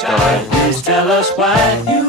sky. Please tell us why You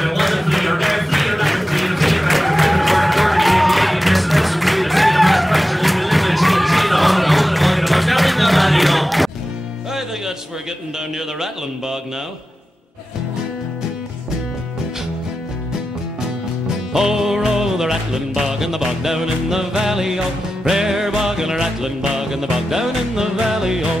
rattling bog and the bog down in the valley, oh. Rare bog and a rattling bog and the bog down in the valley, oh.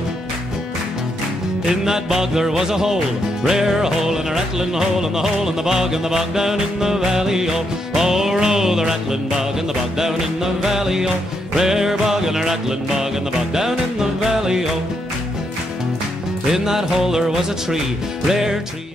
In that bog there was a hole, rare hole and a rattling hole, and the hole in the bog and the bog down in the valley, oh. Oh, roll the rattling bog and the bog down in the valley, oh. Rare bog and a rattling bog and the bog down in the valley, oh. In that hole there was a tree, rare tree.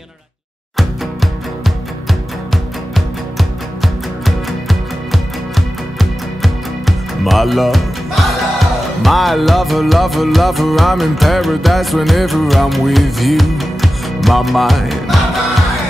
My love. My lover, lover, lover, I'm in paradise whenever I'm with you. My mind.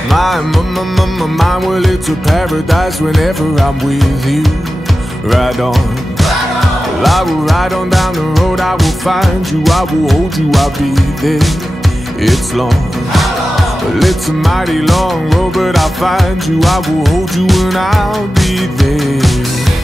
My, my, my, my, my mind, well, it's a paradise whenever I'm with you. Ride on. Well, I will ride on down the road, I will find you, I will hold you, I'll be there. It's long. Well, it's a mighty long road, but I'll find you, I will hold you, and I'll be there.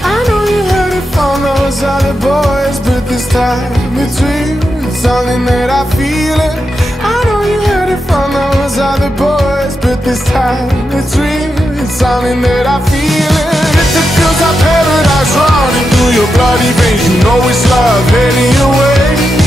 I know you heard from those other boys, but this time it's real. It's something that I feel it. I know you heard it from those other boys, but this time it's real. It's something that I feel it. If it feels like paradise running through your bloody veins, you know it's love heading your way.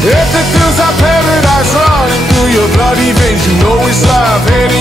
If it feels like paradise running through your bloody veins, you know it's love heading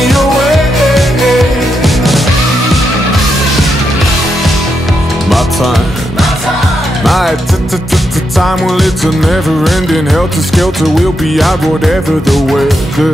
t-t-t-t-time, well, it's a never ending helter skelter. We'll be out whatever the weather.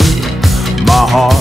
My heart,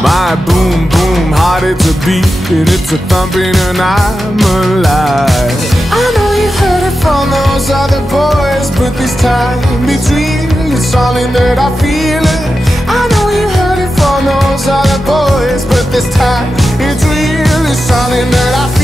my boom boom heart, it's a beat and it's a thumping, and I'm alive. I know you heard it from those other boys, but this time it's real. It's something that I feel it. I know you heard it from those other boys, but this time it's real. It's something that I feel it.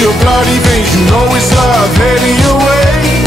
Your bloody veins, you know it's love heading your way.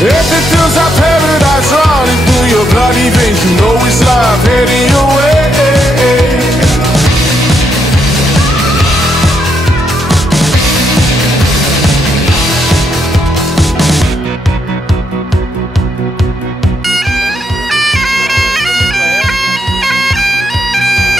If it feels like paradise running through your bloody veins, you know it's love heading your way.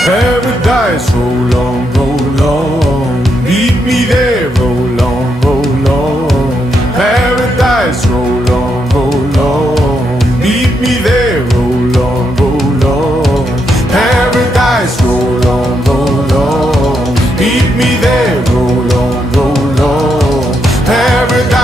Paradise, roll on, roll on.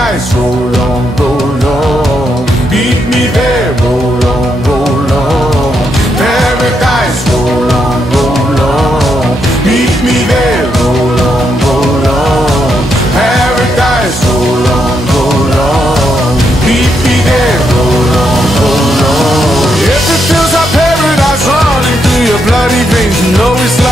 Paradise, roll on, roll on. Meet me there, roll on, roll on. Paradise, roll on, roll on. Meet me there, roll on, roll on. Paradise, roll on, roll on. Meet me there, roll on, roll on. If it feels like paradise running through your bloody veins, you know it's love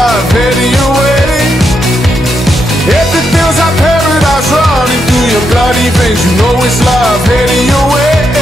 bloody veins, you know it's love heading your way.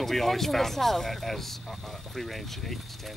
What we always depends on the found as, as uh, uh, free range, eight to ten.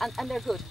And, and they're good.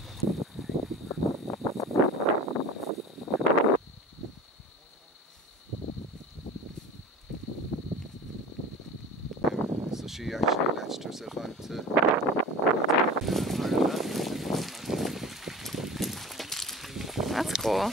So she actually latched herself onto. That's cool.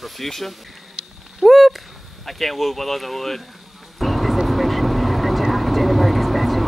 For fuchsia? Whoop! I can't whoop,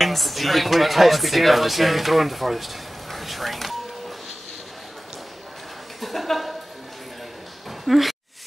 although I would. Throw him the farthest.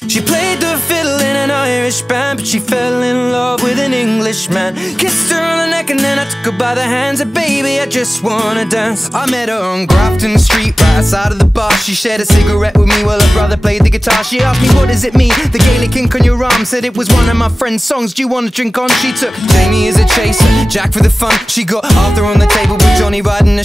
She played the fiddle in an Irish band, but she fell in love with an Englishman. Kissed her on the neck and then I by the hands. And baby, I just wanna dance. I met her on Grafton Street, right outside of the bar. She shared a cigarette with me while her brother played the guitar. She asked me, What does it mean? The Gaelic ink on your arm said it was one of my friend's songs. Do you wanna drink on? She took Jamie as a chaser, Jack for the fun. She got Arthur on the table with Johnny riding a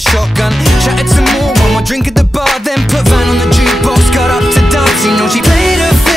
shotgun. Chatted some more, one more drink at the bar, then put Van on the jukebox. Got up to dance, you know she played her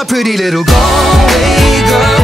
my pretty little Galway girl.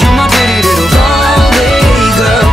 You're my pretty little Galway girl.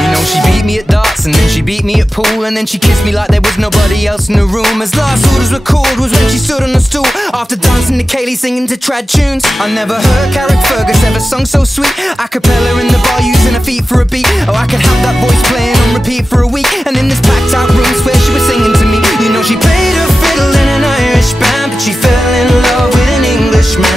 You know she beat me at darts and then she beat me at pool and then she kissed me like there was nobody else in the room. As last orders were called was when she stood on the stool after dancing to Kaylee singing to trad tunes. I never heard Carrick Fergus ever sung so sweet. A cappella in the bar using her feet for a beat. Oh, I could have that voice playing on repeat for a week. And in this packed out room,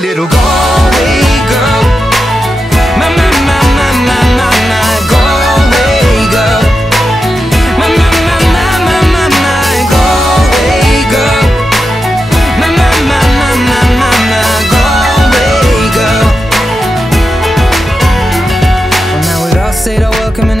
little Galway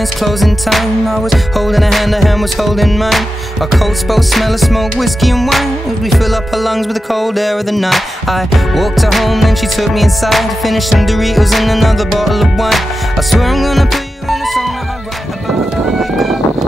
it's closing time. I was holding a hand, her hand was holding mine. Our coats both smell of smoke, whiskey and wine. We fill up her lungs with the cold air of the night. I walked her home, then she took me inside. Finished some Doritos and another bottle of wine. I swear I'm gonna put you in a song that I write about a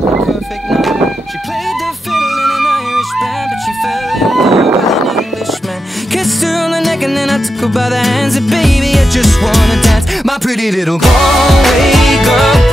a perfect night. She played the fiddle in an Irish band, but she fell in love with an Englishman. Kissed her on the neck and then I took her by the hands. And baby, I just wanna dance, my pretty little Galway girl.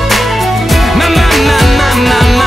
My, my, my, my,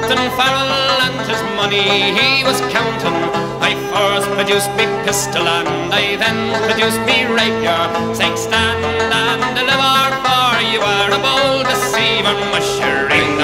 Captain Farrell and his money he was counting. I first produced me pistol and I then produced me rapier, saying stand and deliver, for you are a bold deceiver, mushering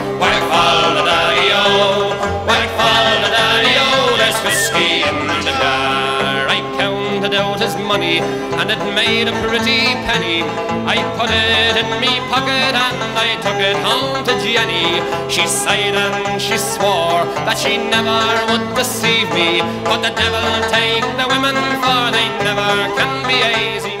out his money and it made a pretty penny. I put it in me pocket and I took it home to Jenny. She sighed and she swore that she never would deceive me. But the devil take the women for they never can be easy.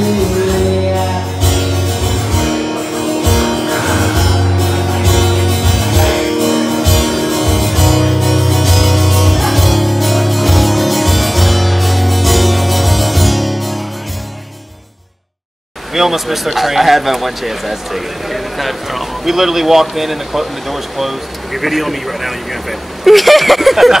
We almost missed our I, train. I had my one chance. I had to take it. we literally walked in and the, clo- and the doors closed. If you're videoing me right now, you're gonna fail.